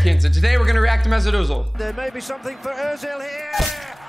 Americans, and today we're gonna react to Mesut Ozil. There may be something for Ozil here.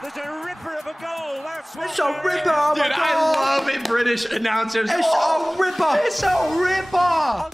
There's a ripper of a goal. That's what It's a ripper of a Dude, I goal. love it, British announcers. It's Oh, a ripper. It's a ripper.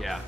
yeah.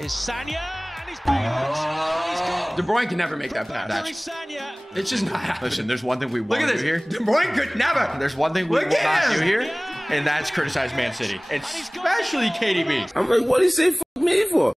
is Sagna, and he's brilliant. He's De Bruyne can never make that pass. Barry Sagna. It's just not happening. Listen, there's one thing we Look won't at do this. here. De Bruyne could never. There's one thing we Look will at not him. do here, and that's criticize Man City, especially KDB. I'm like, what do you say f me for?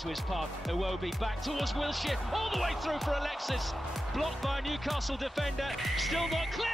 To his path, Iwobi back towards Wilshere, all the way through for Alexis. Blocked by a Newcastle defender, still not clear.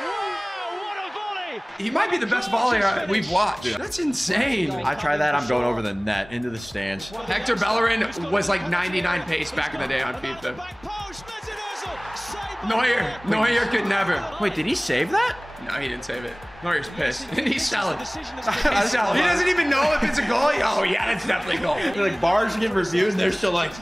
Wow, what a volley! He might be the best volleyer we've watched. That's insane. I try that, I'm going over the net into the stands. Hector Bellerin was like 99 pace back in the day on FIFA. Back post, Mesut Ozil, saved by Neuer, Neuer could never. Wait, did he save that? No, he didn't save it. Neuer's pissed. He's selling. Decision has He's selling. He doesn't even know if it's a goal. Oh yeah, that's definitely a goal. They're like bars getting reviewed, and they're still like,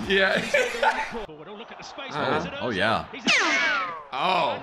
Yeah. Oh, look at the space. Uh-huh. Oh yeah. Oh.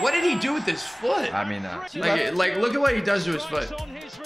What did he do with his foot? I mean, uh, Like, like, look at what he does to his foot. his.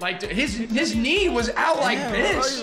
Like, his his knee was out like this.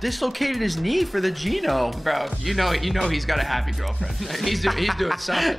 dislocated his knee for the Gino. Bro, you know, you know he's got a happy girlfriend. He's do, he's doing something.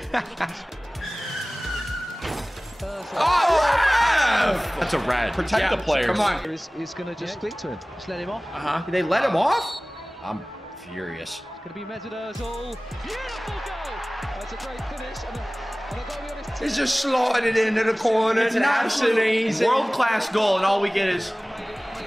That's a rad. Protect yeah. the players. Come on. He's, he's going to just stick to him. Just let him off. Uh huh. They let him off? I'm furious. It's going to be Mesut Ozil. Beautiful goal. That's a great finish. And, and I've got to be honest, He's just sliding into the corner. It's an nice and absolute easy. world class goal, and all we get is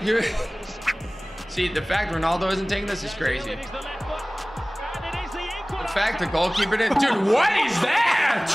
You're- See, the fact Ronaldo isn't taking this is crazy. It is the left foot, and it is the The equaliser. fact the goalkeeper didn't. Dude, what is that?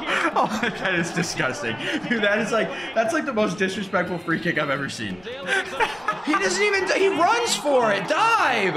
that is disgusting, dude. That is like that's like the most disrespectful free kick I've ever seen. He doesn't even. He runs for it. Dive.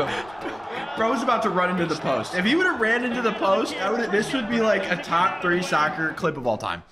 Bro's about to run into the post. If he would have ran into the post, would. This would be like a top three soccer clip of all time.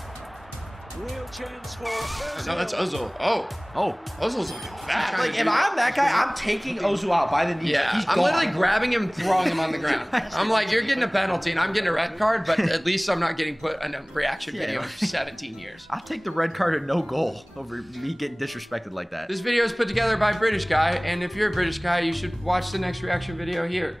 Real chance for Ozil. No, that's Ozil. Oh, Oh, Ozil's looking fat. like if I'm that guy, I'm taking Ozu out by the knee. Yeah, He's I'm gone. literally grabbing him, throwing him on the ground. I'm like, you're getting a penalty, and I'm getting a red card, but at least I'm not getting put in a reaction Yeah. video for 17 years. I'll take the red card and no goal over me getting disrespected like that. This video is put together by British Guy, and if you're a British guy, you should watch the next reaction video here.